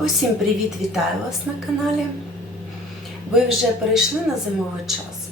Усім привіт, вітаю вас на каналі. Ви вже перейшли на зимовий час?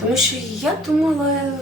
Тому що я думала,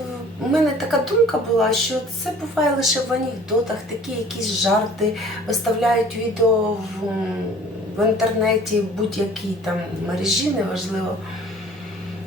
у мене така думка була, що це буває лише в анекдотах, такі якісь жарти, виставляють відео в, в інтернеті, будь-якій там мережі, неважливо.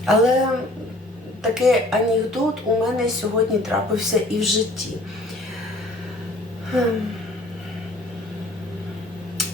Але такий анекдот у мене сьогодні трапився і в житті.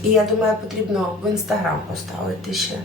І я думаю, потрібно в інстаграм поставити ще.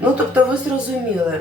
Ну, тобто, ви зрозуміли.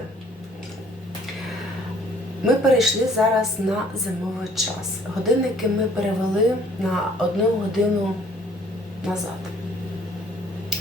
Ми перейшли зараз на зимовий час. Годинники ми перевели на одну годину назад.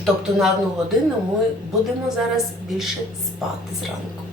Тобто на одну годину ми будемо зараз більше спати зранку.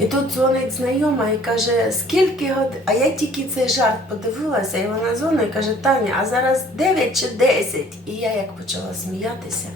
І тут дзвонить знайома і каже, скільки годин. А я тільки цей жарт подивилася, і вона дзвонить і каже, Таня, а зараз 9 чи 10? І я як почала сміятися.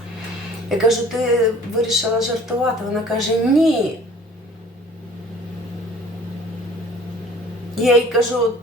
Я кажу, ти вирішила жартувати? Вона каже, ні. Я їй кажу,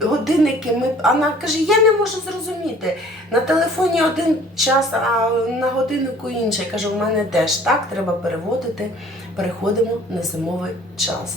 годинники ми. А Вона каже, я не можу зрозуміти. На телефоні один час, а на годиннику інший. Кажу, у мене теж так, треба переводити. Переходимо на зимовий час.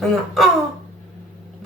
Вона, а,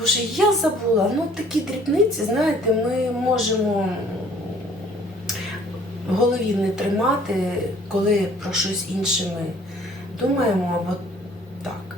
боже, я забула. Ну, такі дрібниці, знаєте, ми можемо в голові не тримати, коли про щось інше ми думаємо або так.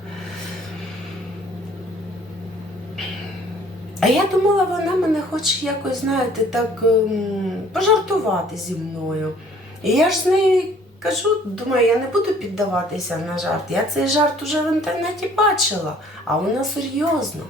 А я думала, вона мене хоче якось, знаєте, так ем, пожартувати зі мною. І я ж з нею кажу, думаю, я не буду піддаватися на жарт. Я цей жарт уже в інтернеті бачила, а вона серйозно.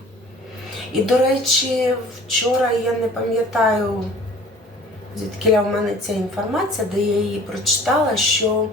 І, до речі, вчора я не пам'ятаю, звідки в мене ця інформація, де я її прочитала, що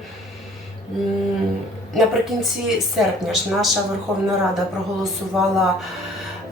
наприкінці серпня ж наша Верховна Рада проголосувала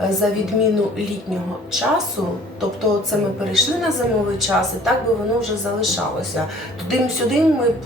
за відміну літнього часу, тобто це ми перейшли на зимовий час, і так би воно вже залишалося. Туди-сюди ми б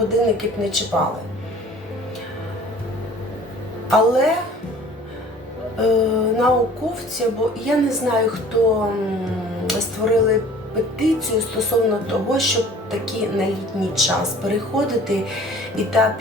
годинники б не чіпали. Але е, науковці, або я не знаю, хто створили петицію стосовно того, щоб таки на літній час переходити, і та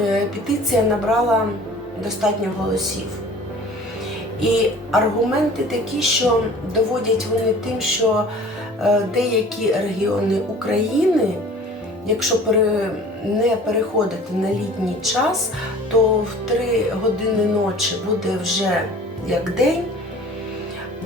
е, петиція набрала достатньо голосів. І аргументи такі, що доводять вони тим, що е, деякі регіони України, якщо не переходити на літній час, то в 3 години ночі буде вже як день,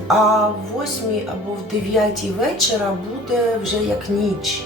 а в 8 або в 9 вечора буде вже як ніч.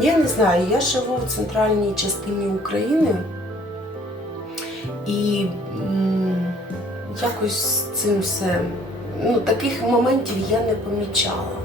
Я не знаю, я живу в центральній частині України і якось з цим все. Ну, таких моментів я не помічала.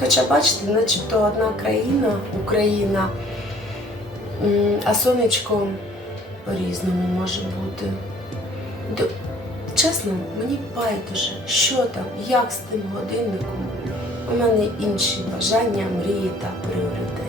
Хоча, бачите, начебто одна країна, Україна, а сонечко по-різному може бути. Д- Чесно, мені байдуже, що там, як з тим годинником. У мене інші бажання, мрії та пріоритети.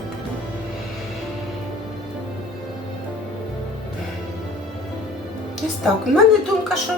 Ось так. У мене думка, що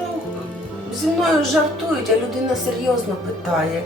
зі мною жартують, а людина серйозно питає.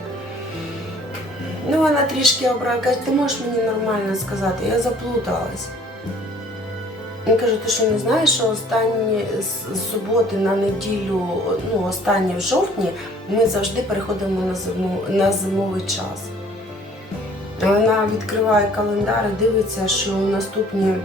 Ну, вона трішки обрала, каже, ти можеш мені нормально сказати, я заплуталась. Я кажу, ти що не знаєш, що останні з суботи на неділю, ну, останні в жовтні, ми завжди переходимо на, зиму, на зимовий час. Вона відкриває календар і дивиться, що наступні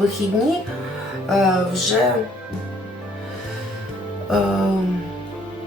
вихідні е, вже,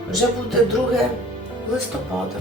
вже буде 2 листопада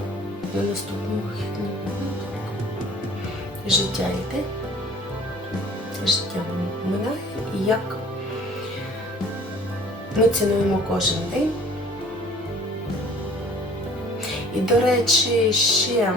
на наступні вихідні. Життя йде життя минає і як ми цінуємо кожен день. І, до речі, ще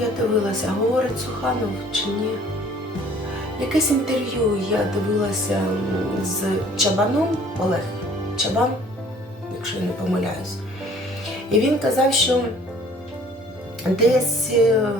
я дивилася, говорить Суханов чи ні? Якесь інтерв'ю я дивилася з Чабаном Олег Чабан, якщо я не помиляюсь. І він казав, що десь. е,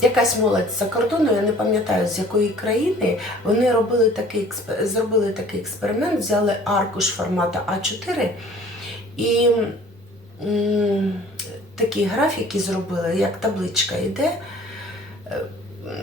Якась молодь за кордону, я не пам'ятаю з якої країни, вони робили такий зробили такий експеримент, взяли аркуш формату А4 і такі графіки зробили, як табличка йде, е,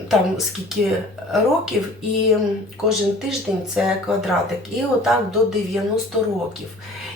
там скільки років, і кожен тиждень це квадратик, і отак до 90 років.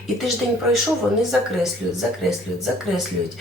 І тиждень пройшов, вони закреслюють, закреслюють, закреслюють.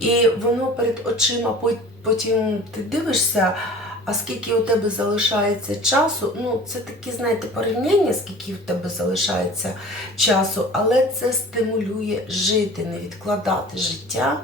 І воно перед очима потім ти дивишся, а скільки у тебе залишається часу. Ну, це такі, знаєте, порівняння, скільки у тебе залишається часу, але це стимулює жити, не відкладати життя.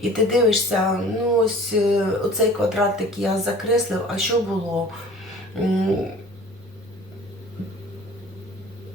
І ти дивишся, ну ось е, оцей квадратик я закреслив, а що було?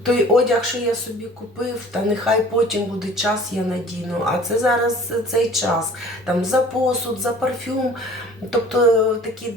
Той одяг, що я собі купив, та нехай потім буде час, я надіну. А це зараз цей час. Там за посуд, за парфюм. Тобто такі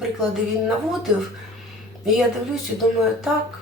приклади він наводив. І я дивлюсь і думаю, так,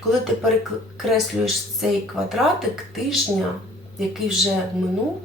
коли ти перекреслюєш цей квадратик тижня, який вже минув,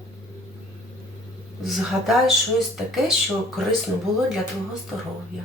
згадай щось таке, що корисно було для твого здоров'я.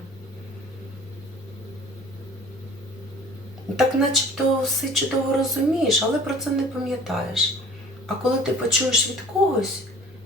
Так начебто все чудово розумієш, але про це не пам'ятаєш. А коли ти почуєш від когось,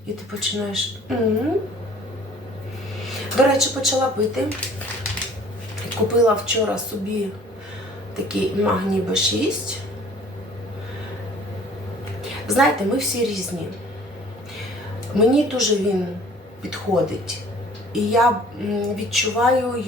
і ти починаєш. «Мгм». До речі, почала пити. Купила вчора собі такий магній Б6. Знаєте, ми всі різні. Мені дуже він підходить. І я відчуваю,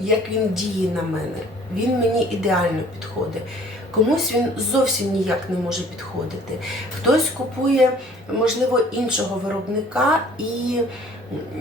як він діє на мене. Він мені ідеально підходить. Комусь він зовсім ніяк не може підходити. Хтось купує, можливо, іншого виробника, і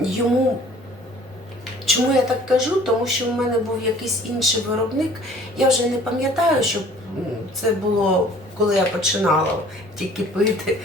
йому. Чому я так кажу? Тому що в мене був якийсь інший виробник. Я вже не пам'ятаю, щоб це було, коли я починала тільки пити.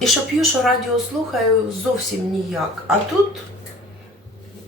І що п'ю, що радіо слухаю, зовсім ніяк. А тут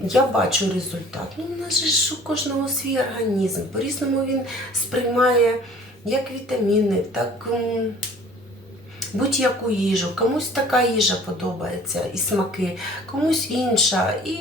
я бачу результат. Ну, у нас же ж у кожного свій організм. По-різному він сприймає як вітаміни, так будь-яку їжу. Комусь така їжа подобається і смаки, комусь інша. І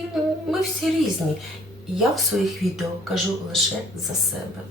ми всі різні. Я в своїх відео кажу лише за себе.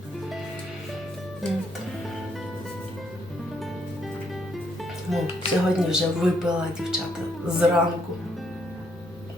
Сьогодні вже випила дівчата зранку.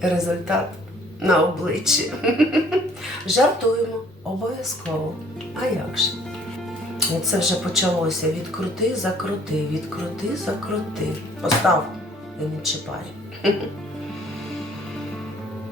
Результат на обличчі. Жартуємо обов'язково. А як же? І це вже почалося. Відкрути, закрути, відкрути, закрути. Постав і не чіпай.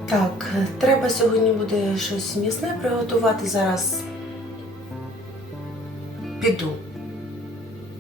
Так, треба сьогодні буде щось м'ясне приготувати. Зараз піду.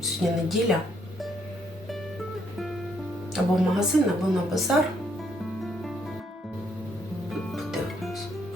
Сьогодні неділя. Або в магазин, або на базар.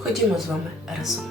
Ходімо з вами разом.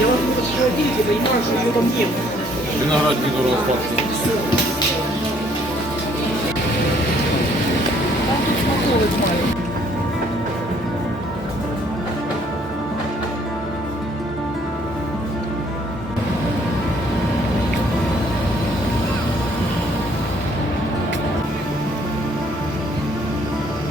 Я вам буду холодильник, я понимаю, что ее там нет. Виноград недорого пахнет.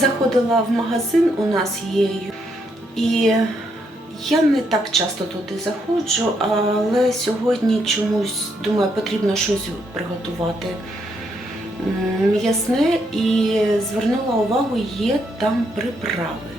Заходила в магазин, у нас є, і я не так часто туди заходжу, але сьогодні чомусь думаю, потрібно щось приготувати м'ясне і звернула увагу, є там приправи.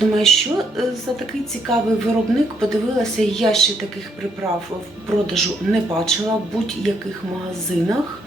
Думаю, що е, за такий цікавий виробник подивилася, я ще таких приправ в продажу не бачила в будь-яких магазинах.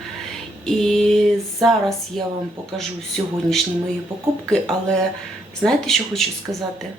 І зараз я вам покажу сьогоднішні мої покупки, але знаєте, що хочу сказати?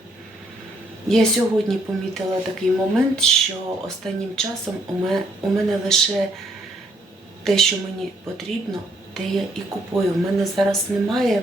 Я сьогодні помітила такий момент, що останнім часом у мене, лише те, що мені потрібно, те я і купую. У мене зараз немає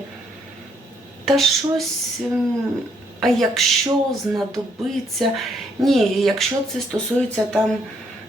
та щось. А якщо знадобиться. Ні, якщо це стосується там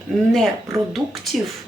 не продуктів,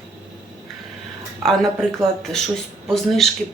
а, наприклад, щось по знижки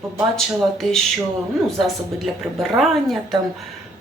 побачила те, що ну, засоби для прибирання, там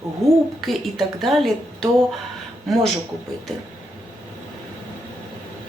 губки і так далі, то можу купити.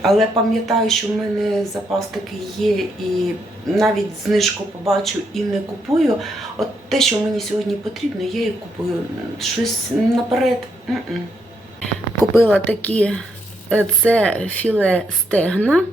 Але пам'ятаю, що в мене запас такий є, і навіть знижку побачу і не купую. От те, що мені сьогодні потрібно, я і купую. Щось наперед. м-м. Купила такі е, це філе стегна.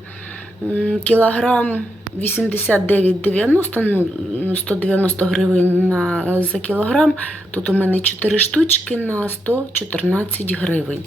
Кілограм 89,90, ну 190 гривень на, за кілограм. Тут у мене 4 штучки на 114 гривень.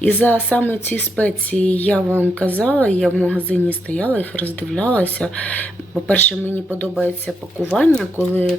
І за саме ці спеції я вам казала, я в магазині стояла, їх роздивлялася. По-перше, мені подобається пакування, коли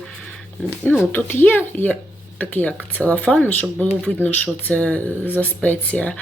ну, тут є, є такий як целофан, щоб було видно, що це за спеція.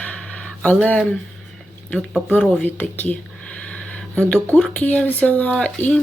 Але от паперові такі до курки я взяла і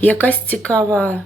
якась цікава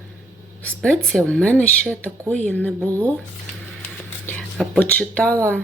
спеція в мене ще такої не було. Почитала,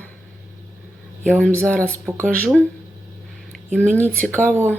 я вам зараз покажу. І мені цікаво,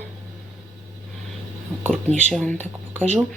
крупніше я вам так покажу.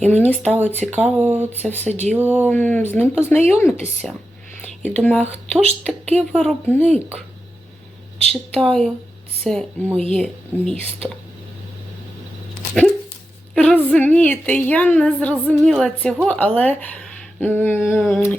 І мені стало цікаво це все діло з ним познайомитися. І думаю, хто ж такий виробник? Читаю, це моє місто. Розумієте, я не зрозуміла цього, але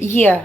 є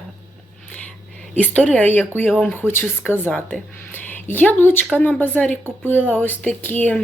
історія, яку я вам хочу сказати. Яблучка на базарі купила ось такі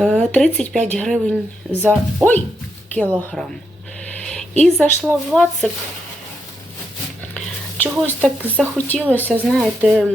е, 35 гривень за ой, кілограм. І зайшла в Вацик. Чогось так захотілося, знаєте,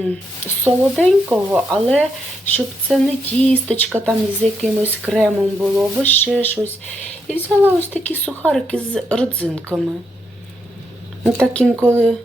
солоденького, але щоб це не тісточка там із якимось кремом було, або ще щось. І взяла ось такі сухарики з родзинками. І так інколи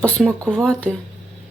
посмакувати,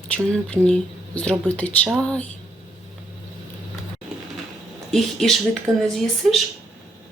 чому б ні, зробити чай. Їх і швидко не з'їсиш,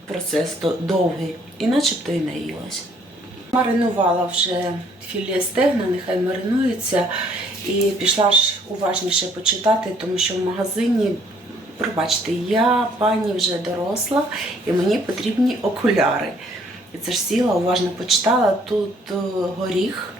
процес довгий, і начебто і наїлась. Маринувала вже філе стегна, нехай маринується. І пішла ж уважніше почитати, тому що в магазині, пробачте, я пані вже доросла і мені потрібні окуляри. І це ж сіла, уважно почитала. Тут е, горіх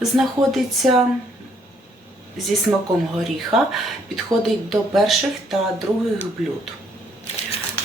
знаходиться зі смаком горіха, підходить до перших та других блюд.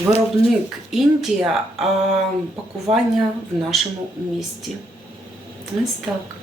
Виробник Індія, а пакування в нашому місті. Ось так.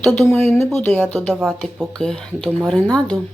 То думаю, не буду я додавати поки до маринаду.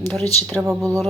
До речі, треба було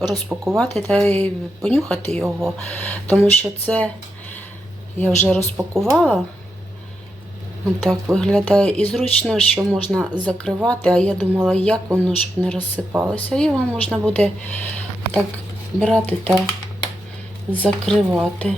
розпакувати та й понюхати його, тому що це я вже розпакувала. Так виглядає і зручно, що можна закривати, а я думала, як воно, щоб не розсипалося. Його можна буде так брати та закривати.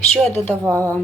Що я додавала?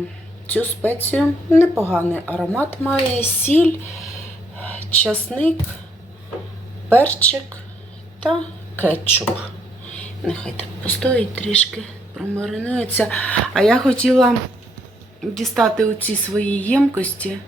Цю спецію непоганий аромат має сіль, часник, перчик та кетчуп. Нехай так постоїть трішки, промаринується. А я хотіла дістати оці свої ємкості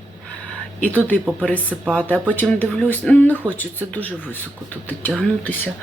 і туди попересипати, а потім дивлюсь, ну не це дуже високо туди тягнутися.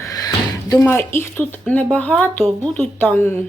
Думаю, їх тут небагато, будуть там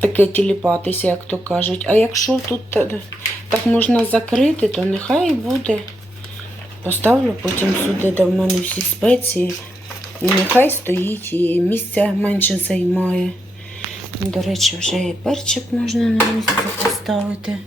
таке тіліпатися, як то кажуть. А якщо тут так можна закрити, то нехай буде. Поставлю потім сюди, де в мене всі спеції. Нехай стоїть і місця менше займає. До речі, вже і перчик можна на місце поставити.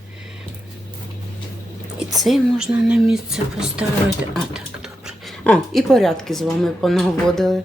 І цей можна на місце поставити. А, так, добре. О, і порядки з вами понаводили.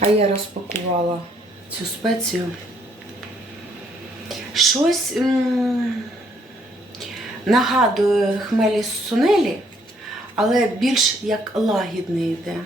А я розпакувала цю спецію. Щось м, нагадує хмелі сунелі, але більш як лагідний йде.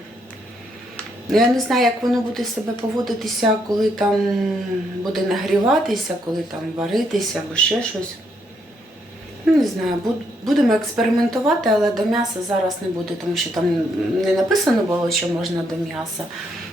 Ну, я не знаю, як воно буде себе поводитися, коли там буде нагріватися, коли там варитися або ще щось. Ну, Не знаю, будемо експериментувати, але до м'яса зараз не буде, тому що там не написано було, що можна до м'яса.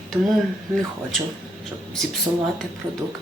Тому не хочу, щоб зіпсувати продукт.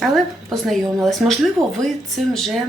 Але познайомилась. Можливо, ви цим вже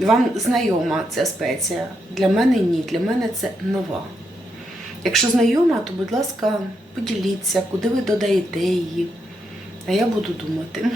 вам знайома ця спеція. Для мене ні, для мене це нова. Якщо знайома, то, будь ласка, поділіться, куди ви додаєте її. А я буду думати.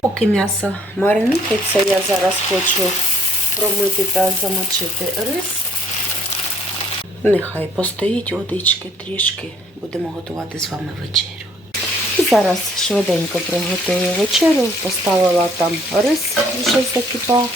Поки м'ясо маринується, я зараз хочу промити та замочити рис. Нехай постоїть водички трішки, будемо готувати з вами вечерю. І зараз швиденько приготую вечерю, поставила там рис, вже закипав.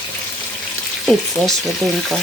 І це швиденько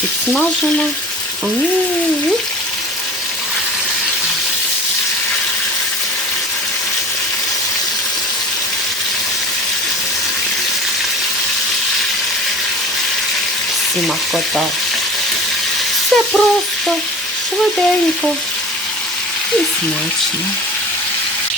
підсмажено. М. Смакота. Все просто, швиденько і смачно.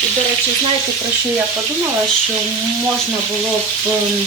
І, до речі, знаєте, про що я подумала, що можна було б ем,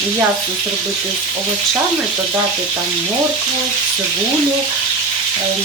м'ясо зробити з овочами, додати там моркву, цибулю, ем,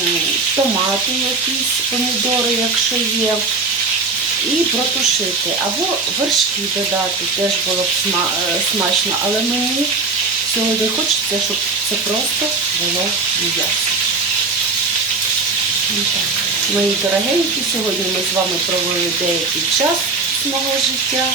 томати якісь, помідори, якщо є, і протушити. Або вершки додати, теж було б е, смачно, але мені сьогодні хочеться, щоб це просто було м'ясо. Ну. Мої дорогенькі, сьогодні ми з вами провели деякий час з мого життя.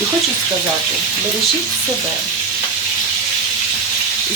І хочу сказати, бережіть себе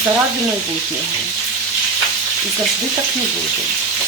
заради майбутнього. І завжди так не буде.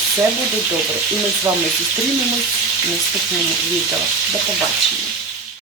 Все буде добре. І ми з вами зустрінемось в наступному відео. До побачення.